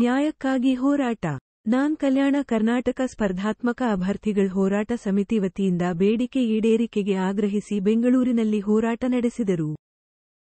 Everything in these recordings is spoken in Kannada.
ನ್ಯಾಯಕ್ಕಾಗಿ ಹೋರಾಟ. ನಾನ್ ಕಲ್ಯಾಣ ಕರ್ನಾಟಕ ಸ್ಪರ್ಧಾತ್ಮಕ ಅಭ್ಯರ್ಥಿಗಳ ಹೋರಾಟ ಸಮಿತಿ ವತಿಯಿಂದ ಬೇಡಿಕೆ ಈಡೇರಿಕೆಗೆ ಆಗ್ರಹಿಸಿ ಬೆಂಗಳೂರಿನಲ್ಲಿ ಹೋರಾಟ ನಡೆಸಿದರು.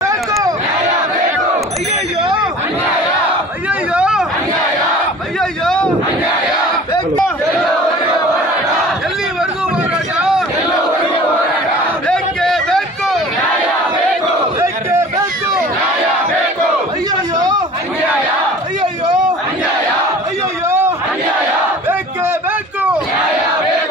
ಬೇಕು! ಅಯ್ಯಯ್ಯೋ ಅಯ್ಯಯ್ಯೋ ಅಯ್ಯಯ್ಯೋ ಬೇಕು ಎಲ್ಲಿವರೆಗೂ ಹೋರಾಟ ಬೇಕೇ ಬೇಕು ಬೇಕೇ ಬೇಕು ಅಯ್ಯಯ್ಯೋ ಅಯ್ಯಯ್ಯೋ ಅಯ್ಯಯ್ಯೋ ಬೇಕೇ ಬೇಕು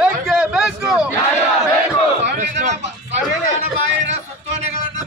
ಬೇಕೇ ಬೇಕು ಸಂವಿಧಾನ ಬಾಹಿರ ಸುತ್ತೋಲೆಗಳನ್ನು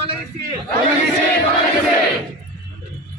ತೊಲಗಿಸಿ.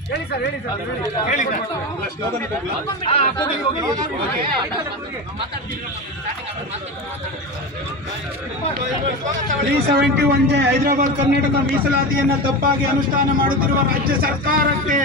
ಹೇಳಿ ಸರ್ ಹೇಳಿ ಸರ್ ಹೇಳಿ. Three seventy one J Hyderabad Karnataka ಮೀಸಲಾತಿಯನ್ನು ತಪ್ಪಾಗಿ ಅನುಷ್ಠಾನ ಮಾಡುತ್ತಿರುವ ರಾಜ್ಯ ಸರ್ಕಾರಕ್ಕೆ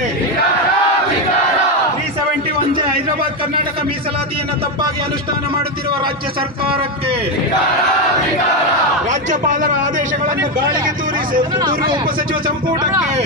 three seventy one J Hyderabad Karnataka ಮೀಸಲಾತಿಯನ್ನ ತಪ್ಪಾಗಿ ಅನುಷ್ಠಾನ ಮಾಡುತ್ತಿರುವ ರಾಜ್ಯ ಸರ್ಕಾರಕ್ಕೆ ರಾಜ್ಯಪಾಲರ ಆದೇಶಗಳನ್ನು ಗಾಳಿಗೆ ತೂರಿ ತೂರುವ ಉಪಸಚಿವ ಸಂಪುಟಕ್ಕೆ.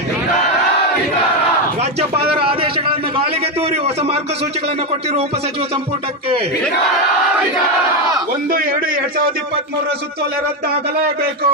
ರಾಜ್ಯಪಾಲರ ಆದೇಶಗಳನ್ನು ಗಾಳಿಗೆ ತೂರಿ ಹೊಸ ಮಾರ್ಗಸೂಚಿಗಳನ್ನು ಕೊಟ್ಟಿರುವ ಉಪಸಚಿವ ಸಂಪುಟಕ್ಕೆ. ಒಂದು ಎರಡು ಎರಡ್ ಸಾವಿರದ ಇಪ್ಪತ್ತ್ ಮೂರರ ಸುತ್ತೋಲೆ ರದ್ದಾಗಲೇಬೇಕು.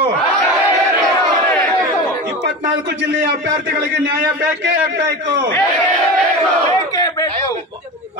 ಇಪ್ಪತ್ನಾಲ್ಕು ಜಿಲ್ಲೆಯ ಅಭ್ಯರ್ಥಿಗಳಿಗೆ ನ್ಯಾಯ ಬೇಕೇ ಬೇಕು.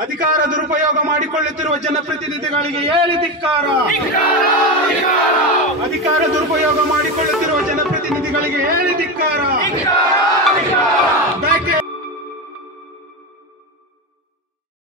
ಅಧಿಕಾರ ದುರುಪಯೋಗ ಮಾಡಿಕೊಳ್ಳುತ್ತಿರುವ ಜನಪ್ರತಿನಿಧಿಗಳಿಗೆ ಹೇಳಿ ಅಧಿಕಾರ ದುರುಪಯೋಗ ಮಾಡಿಕೊಳ್ಳುತ್ತಿರುವ ಜನಪ್ರತಿನಿಧಿಗಳಿಗೆ ಹೇಳಿ ಧಿಕ್ಕಾರ.